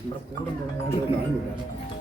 നമ്മുടെ കൂടെ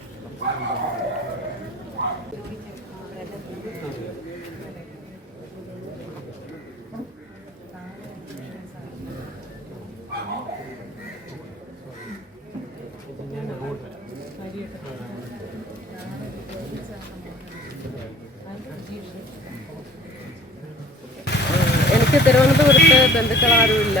എനിക്ക് തിരുവനന്തപുരത്ത് ബന്ധുക്കളാരുമില്ല.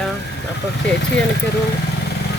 അപ്പം ചേച്ചി എനിക്കൊരു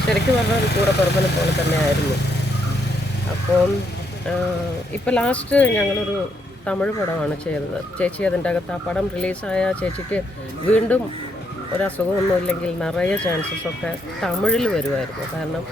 ശരിക്കും പറഞ്ഞാൽ ഒരു കൂടെ പറമ്പനെ പോലെ തന്നെയായിരുന്നു. അപ്പം ഇപ്പം ലാസ്റ്റ് ഞങ്ങളൊരു തമിഴ് പടമാണ് ചെയ്തത്. ചേച്ചി അതിന്റെ അകത്ത് ആ പടം റിലീസായ ചേച്ചിക്ക് വീണ്ടും ഒരസുഖമൊന്നും ഇല്ലെങ്കിൽ നിറയെ ചാൻസസ് ഒക്കെ തമിഴിൽ വരുമായിരുന്നു. കാരണം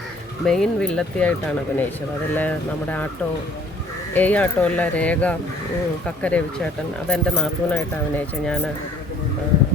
മെയിൻ വില്ലത്തിയായിട്ടാണ് അഭിനയിച്ചത്. അതിൽ നമ്മുടെ ആട്ടോ ഏ ആട്ടമുള്ള രേഖ കക്കരവിച്ചേട്ടൻ കക്ക രവിച്ചേട്ടൻ അതെന്റെ നാത്തൂനായിട്ട് അഭിനയിച്ചു ഞാൻ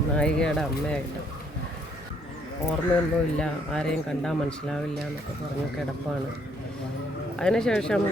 നായികയുടെ അമ്മയായിട്ട്. ഓർമ്മയൊന്നുമില്ല ആരെയും കണ്ടാൽ മനസ്സിലാവില്ല എന്നൊക്കെ പറഞ്ഞു കിടപ്പാണ്. അതിനുശേഷം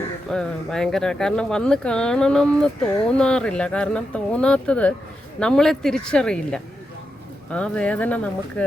ഭയങ്കര കാരണം വന്ന് കാണണം എന്ന് തോന്നാറില്ല. കാരണം തോന്നാത്തത് നമ്മളെ തിരിച്ചറിയില്ല. ആ വേദന നമുക്ക്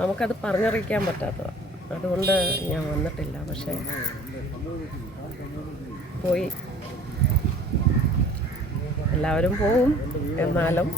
നമുക്കത് പറഞ്ഞറിയിക്കാൻ പറ്റാത്തതാണ്. അതുകൊണ്ട് ഞാൻ വന്നിട്ടില്ല പക്ഷേ പോയി. എല്ലാവരും പോവും എന്നാലും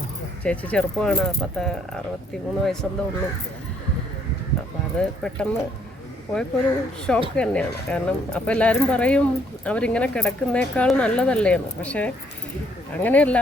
ചേച്ചി ചെറുപ്പമാണ് പത്ത് അറുപത്തി മൂന്ന് വയസ്സെന്തോ ഉള്ളൂ. അപ്പോൾ അത് പെട്ടെന്ന് പോയപ്പോൾ ഒരു ഷോക്ക് തന്നെയാണ്. കാരണം അപ്പോൾ എല്ലാവരും പറയും അവരിങ്ങനെ കിടക്കുന്നേക്കാൾ നല്ലതല്ലേ എന്ന്. പക്ഷേ അങ്ങനെയല്ല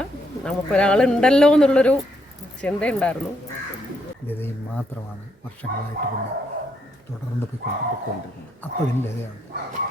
നമുക്കൊരാളുണ്ടല്ലോ എന്നുള്ളൊരു ചിന്തയുണ്ടായിരുന്നു. മാത്രമാണ് വർഷങ്ങളായിട്ട് പിന്നെ തുടർന്ന് പോയിക്കൊണ്ടിരിക്കുന്നത് അപ്പോൾ അപ്പോഴും ലതയാണ്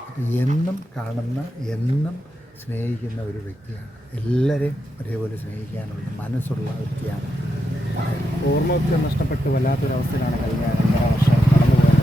അപ്പോൾ എന്നും കാണുന്ന എന്നും സ്നേഹിക്കുന്ന ഒരു വ്യക്തിയാണ്. എല്ലാവരെയും ഒരേപോലെ സ്നേഹിക്കാനുള്ള മനസ്സുള്ള വ്യക്തിയാണ് ഓർമ്മയൊക്കെ നഷ്ടപ്പെട്ട് വല്ലാത്തൊരവസ്ഥയിലാണ് കഴിഞ്ഞ രണ്ടര വർഷം കടന്നു പോകുന്നത്.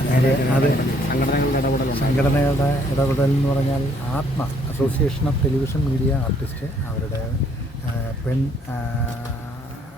അങ്ങനെ അത്. സംഘടനകളുടെ ഇടപെടലുണ്ട്. സംഘടനകളുടെ ഇടപെടൽ എന്ന് പറഞ്ഞാൽ Athma association of television media artist അവരുടെ പെൺ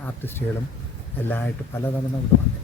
ആർട്ടിസ്റ്റുകളും എല്ലാമായിട്ട് പലതവണ ഇവിടെ വന്നിട്ടുണ്ട്.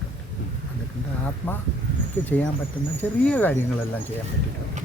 വന്നിട്ടുണ്ട് ആത്മയ്ക്ക് ചെയ്യാൻ പറ്റുന്ന ചെറിയ കാര്യങ്ങളെല്ലാം ചെയ്യാൻ പറ്റിയിട്ടുണ്ട്.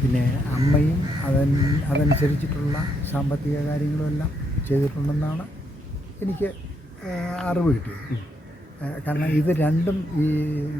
പിന്നെ അമ്മയും അതൻ അതനുസരിച്ചിട്ടുള്ള സാമ്പത്തിക കാര്യങ്ങളും എല്ലാം ചെയ്തിട്ടുണ്ടെന്നാണ് എനിക്ക് അറിവ് കിട്ടിയത്. കാരണം ഇത് രണ്ടും ഈ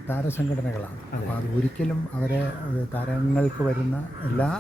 താരസംഘടനകളാണ്. അപ്പോൾ അത് ഒരിക്കലും അവരെ താരങ്ങൾക്ക് വരുന്ന എല്ലാ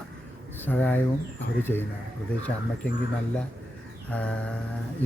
സഹായവും അവർ ചെയ്യുന്നതാണ്. പ്രത്യേകിച്ച് അമ്മയ്ക്കെങ്കിൽ നല്ല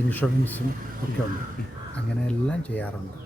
ഇൻഷുറൻസും ഒക്കെ ഉണ്ട്. അങ്ങനെ എല്ലാം ചെയ്യാറുണ്ട്.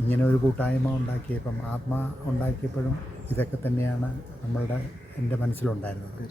ഇങ്ങനെ ഒരു കൂട്ടായ്മ ഉണ്ടാക്കിയപ്പം ആത്മ ഉണ്ടാക്കിയപ്പോഴും ഇതൊക്കെ തന്നെയാണ് നമ്മളുടെ എന്റെ മനസ്സിലുണ്ടായിരുന്നത്.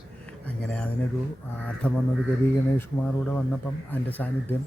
അങ്ങനെ അതിനൊരു അർത്ഥം വന്നത് ഗവി ഗണേഷ് കുമാർ കൂടെ വന്നപ്പം അതിന്റെ സാന്നിധ്യം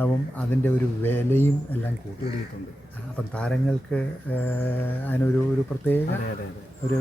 ആവും അതിന്റെ ഒരു വിലയും എല്ലാം കൂട്ടിയിട്ടുണ്ട് അപ്പം താരങ്ങൾക്ക് അതിനൊരു ഒരു പ്രത്യേക ഒരു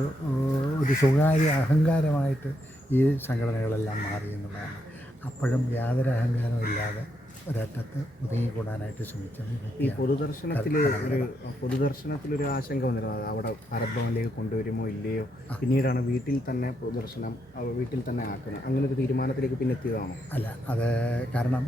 ഒരു സ്വകാര്യ അഹങ്കാരമായിട്ട് ഈ സംഘടനകളെല്ലാം മാറി എന്നുള്ളതാണ്. അപ്പോഴും യാതൊരു അഹങ്കാരവും ഇല്ലാതെ ഒരറ്റത്ത് ഒതുങ്ങിക്കൂടാനായിട്ട് ശ്രമിച്ചു ഈ പൊതുദർശനത്തിൽ ഒരു പൊതുദർശനത്തിൽ ഒരു പൊതുദർശനത്തിലൊരു ആശങ്ക വന്നിരുന്നത് അവിടെ ഭാരത് കൊണ്ടുവരുമോ ഇല്ലയോ? പിന്നീടാണ് വീട്ടിൽ തന്നെ പൊതുദർശനം വീട്ടിൽ തന്നെ ആക്കുന്നത്. അങ്ങനെ ഒരു തീരുമാനത്തിലേക്ക് പിന്നെ എത്തിയതാണോ? അല്ല അത് കാരണം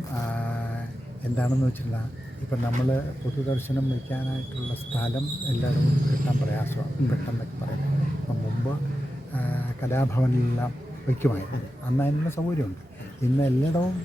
എന്താണെന്ന് വെച്ചിട്ടുണ്ടെങ്കിൽ ഇപ്പം നമ്മൾ പൊതുദർശനം വയ്ക്കാനായിട്ടുള്ള സ്ഥലം എല്ലാവരും കിട്ടാൻ പ്രയാസമാണ്. പെട്ടെന്നൊക്കെ പറയുന്നത്. അപ്പം മുമ്പ് കലാഭവനിലെല്ലാം വയ്ക്കുമായിരുന്നു. അന്ന് അതിനുള്ള സൗകര്യമുണ്ട്. ഇന്ന് എല്ലായിടവും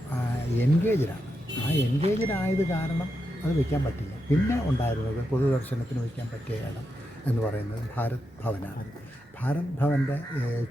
എൻഗേജഡാണ് ആ എൻഗേജഡ് ആയത് കാരണം അത് വയ്ക്കാൻ പറ്റില്ല. പിന്നെ ഉണ്ടായിരുന്നത് പൊതുദർശനത്തിന് വയ്ക്കാൻ പറ്റിയ ഇടം എന്ന് പറയുന്നത് ഭാരത് ഭവനാണ്. ഭാരത് ഭവന്റെ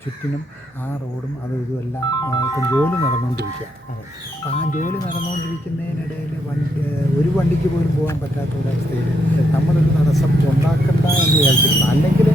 ചുറ്റിനും ആ റോഡും അതും ഇതുമെല്ലാം ഇപ്പം ജോലി നടന്നുകൊണ്ടിരിക്കുക അപ്പോൾ ആ ജോലി നടന്നുകൊണ്ടിരിക്കുന്നതിനിടയിൽ വണ്ടി ഒരു വണ്ടിക്ക് പോലും പോകാൻ പറ്റാത്ത ഒരവസ്ഥയിൽ നമ്മളൊരു തടസ്സം ഉണ്ടാക്കണ്ട എന്ന് വിചാരിച്ചിരുന്നു. അല്ലെങ്കിൽ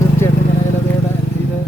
തീർച്ചയായിട്ടും ജനകലതയുടെ ഇത്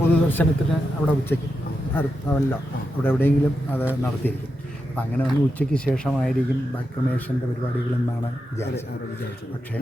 പൊതുദർശനത്തിന് അവിടെ ഉച്ചയ്ക്ക്. ഭാരത് ഭവനിലോ. അവിടെ എവിടെയെങ്കിലും അത് നടത്തിയിരിക്കും. അപ്പം അങ്ങനെ ഒന്ന് ഉച്ചയ്ക്ക് ശേഷമായിരിക്കും ബാക്യുമേഷന്റെ പരിപാടികളെന്നാണ് വിചാരിച്ചത്. പക്ഷേ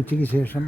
ഉച്ചയ്ക്ക് ശേഷം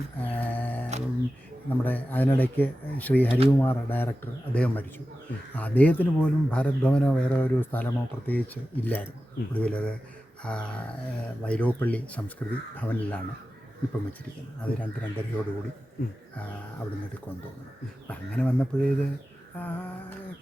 നമ്മുടെ അതിനിടയ്ക്ക് ശ്രീ ഹരികുമാർ ഡയറക്ടർ അദ്ദേഹം മരിച്ചു. അദ്ദേഹത്തിന് പോലും ഭാരത് ഭവനോ വേറെ ഒരു സ്ഥലമോ പ്രത്യേകിച്ച് ഇല്ലായിരുന്നു. ഒടുവിലത് വൈലോപ്പള്ളി സംസ്കൃതി ഭവനിലാണ് ഇപ്പം വെച്ചിരിക്കുന്നത്. അത് രണ്ട് രണ്ടരയോടുകൂടി അവിടെ അവിടുന്ന് എടുക്കുമെന്ന് തോന്നുന്നു. അപ്പം അങ്ങനെ വന്നപ്പോഴേ ഇത് ആ,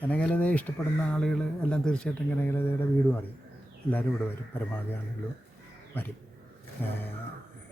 കനകലതയെ ഇഷ്ടപ്പെടുന്ന ആളുകൾ എല്ലാം തീർച്ചയായിട്ടും കനകലതയുടെ വീടും അറിയും എല്ലാവരും ഇവിടെ വരും പരമാവധി ആളുകൾ വരും.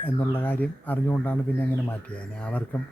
എന്നുള്ള കാര്യം അറിഞ്ഞുകൊണ്ടാണ് പിന്നെ അങ്ങനെ മാറ്റിയത്. അവർക്കും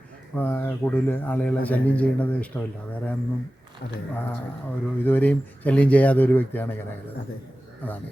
കൂടുതൽ ആളുകളെ ശല്യം ചെയ്യുന്നത് ഇഷ്ടമല്ല. വേറെ ഒന്നും അതെ ഒരു ഇതുവരെയും ശല്യം ചെയ്യാത്ത ഒരു വ്യക്തിയാണ് കനകലത അതാണ്.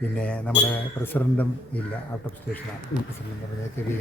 പിന്നെ നമ്മുടെ പ്രസിഡന്റും ഇല്ല. ഔട്ട് ഓഫ് സ്റ്റേഷനാണ് പ്രസിഡന്റ് പറഞ്ഞാൽ കെ വി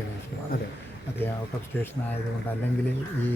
അതെ. അദ്ദേഹം ഔട്ട് ഓഫ് സ്റ്റേഷൻ ആയതുകൊണ്ട് അല്ലെങ്കിൽ ഈ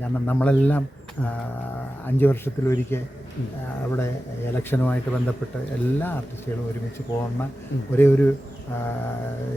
കാരണം നമ്മളെല്ലാം അഞ്ച് വർഷത്തിലൊരിക്കൽ അവിടെ ഇലക്ഷനുമായിട്ട് ബന്ധപ്പെട്ട് എല്ലാ ആർട്ടിസ്റ്റുകളും ഒരുമിച്ച് പോകുന്ന ഒരേ ഒരു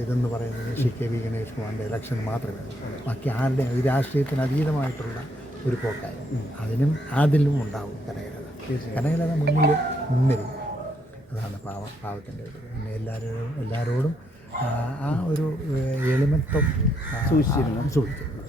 ഇതെന്ന് പറയുന്നത് ശ്രീ കെ വി ഗണേഷ് കുമാറിന്റെ ഇലക്ഷൻ മാത്രമേ ബാക്കി ആരുടെ ഒരു രാഷ്ട്രീയത്തിന് അതീതമായിട്ടുള്ള ഒരു പോക്കായി. അതിനും അതിലും ഉണ്ടാവും കനകലത. കനകലത മുന്നിൽ നിന്നിരും അതാണ് പാവ പാവത്തിന്റെ ഒരു. പിന്നെ എല്ലാവരും എല്ലാവരോടും ആ, ആ ഒരു എളിമത്വം സൂക്ഷിച്ചിരുന്നു. സൂക്ഷിച്ചിരുന്നു.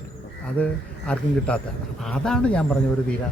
അത് ആർക്കും കിട്ടാത്തതാണ് അതാണ് ഞാൻ പറഞ്ഞ ഒരു തീര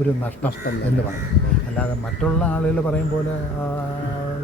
ഒരു നഷ്ടം എന്ന് പറയുന്നത്. അല്ലാതെ മറ്റുള്ള ആളുകൾ പറയും പോലെ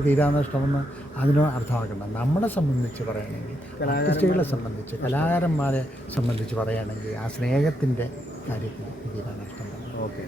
തീരാനഷ്ടമെന്ന് അതിന് അർത്ഥമാക്കണ്ട. നമ്മളെ സംബന്ധിച്ച് പറയുകയാണെങ്കിൽ ആർട്ടിസ്റ്റുകളെ സംബന്ധിച്ച് കലാകാരന്മാരെ സംബന്ധിച്ച് പറയുകയാണെങ്കിൽ ആ സ്നേഹത്തിന്റെ കാര്യത്തിൽ തീരാനഷ്ടം ഓക്കെ.